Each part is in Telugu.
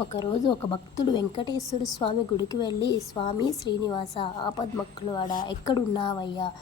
ఒకరోజు ఒక భక్తుడు వెంకటేశ్వర స్వామి గుడికి వెళ్ళి స్వామి శ్రీనివాస ఆపద్మక్కులవాడ ఎక్కడున్నావయ్యా?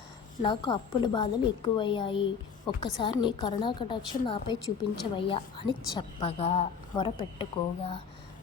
నాకు అప్పుల బాధలు ఎక్కువయ్యాయి. ఒక్కసారి నీ కరుణాకటాక్షం నాపై చూపించవయ్యా అని చెప్పగా మొరపెట్టుకోగా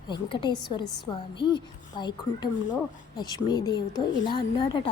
వెంకటేశ్వర స్వామి వైకుంఠంలో లక్ష్మీదేవితో ఇలా అన్నాడట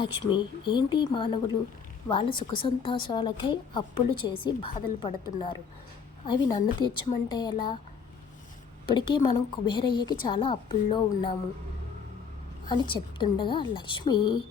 లక్ష్మి ఏంటి మానవులు? వాళ్ళ సుఖ సంతోషాలకై అప్పులు చేసి బాధలు పడుతున్నారు. అవి నన్ను తీర్చమంటే ఎలా? ఇప్పటికే మనం కుబేరయ్యకి చాలా అప్పుల్లో ఉన్నాము అని చెప్తుండగా లక్ష్మి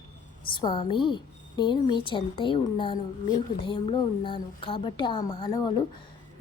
స్వామి నేను మీ చెంతై ఉన్నాను మీ హృదయంలో ఉన్నాను. కాబట్టి ఆ మానవులు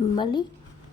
మిమ్మల్ని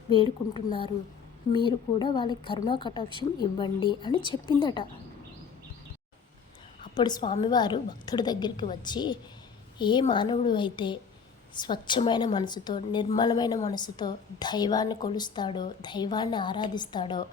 వేడుకుంటున్నారు. మీరు కూడా వాళ్ళకి కరుణా కటాక్షం ఇవ్వండి అని చెప్పిందట. అప్పుడు స్వామివారు భక్తుడి దగ్గరికి వచ్చి ఏ మానవుడు అయితే స్వచ్ఛమైన మనసుతో నిర్మలమైన మనసుతో దైవాన్ని కొలుస్తాడో దైవాన్ని ఆరాధిస్తాడో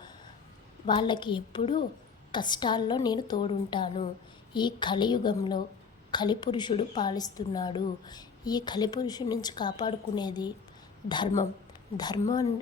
వాళ్ళకి ఎప్పుడూ కష్టాల్లో నేను తోడుంటాను. ఈ కలియుగంలో కలిపురుషుడు పాలిస్తున్నాడు. ఈ కలిపురుషుడి నుంచి కాపాడుకునేది ధర్మం. ధర్మం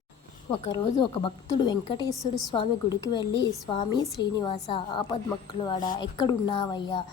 ఒకరోజు ఒక భక్తుడు వెంకటేశ్వర స్వామి గుడికి వెళ్ళి స్వామి శ్రీనివాస ఆపద్మక్కులవాడ? ఎక్కడున్నావయ్యా?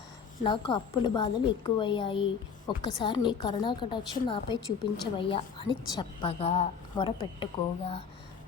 నాకు అప్పుల బాధలు ఎక్కువయ్యాయి. ఒక్కసారి నీ కరుణా కటాక్షం నాపై చూపించవయ్యా అని చెప్పగా మొరపెట్టుకోగా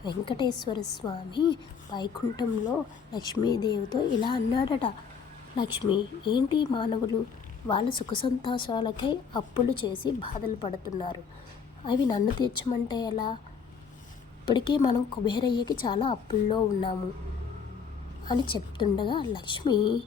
వెంకటేశ్వర స్వామి వైకుంఠంలో లక్ష్మీదేవితో ఇలా అన్నాడట. లక్ష్మి ఏంటి మానవులు? వాళ్ళ సుఖ సంతోషాలకై అప్పులు చేసి బాధలు పడుతున్నారు. అవి నన్ను తీర్చమంటే ఎలా? ఇప్పటికే మనం కుబేరయ్యకి చాలా అప్పుల్లో ఉన్నాము అని చెప్తుండగా లక్ష్మి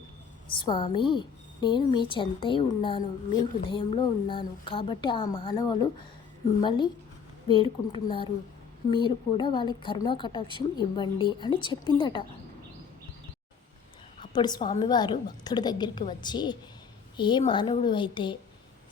స్వామి నేను మీ చెంతై ఉన్నాను మీ హృదయంలో ఉన్నాను. కాబట్టి ఆ మానవులు మిమ్మల్ని వేడుకుంటున్నారు. మీరు కూడా వాళ్ళకి కరుణా కటాక్షం ఇవ్వండి అని చెప్పిందట. అప్పుడు స్వామివారు భక్తుడి దగ్గరికి వచ్చి ఏ మానవుడు అయితే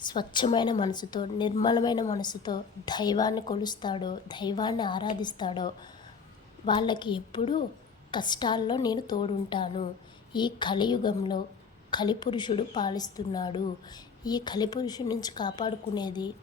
స్వచ్ఛమైన మనసుతో నిర్మలమైన మనసుతో దైవాన్ని కొలుస్తాడో దైవాన్ని ఆరాధిస్తాడో వాళ్ళకి ఎప్పుడూ కష్టాల్లో నేను తోడుంటాను. ఈ కలియుగంలో కలిపురుషుడు పాలిస్తున్నాడు. ఈ కలిపురుషుడి నుంచి కాపాడుకునేది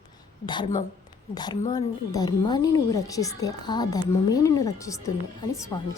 ధర్మం. ధర్మాన్ని ధర్మాన్ని నువ్వు రక్షిస్తే ఆ ధర్మమే నిన్ను రక్షిస్తుంది అని స్వామి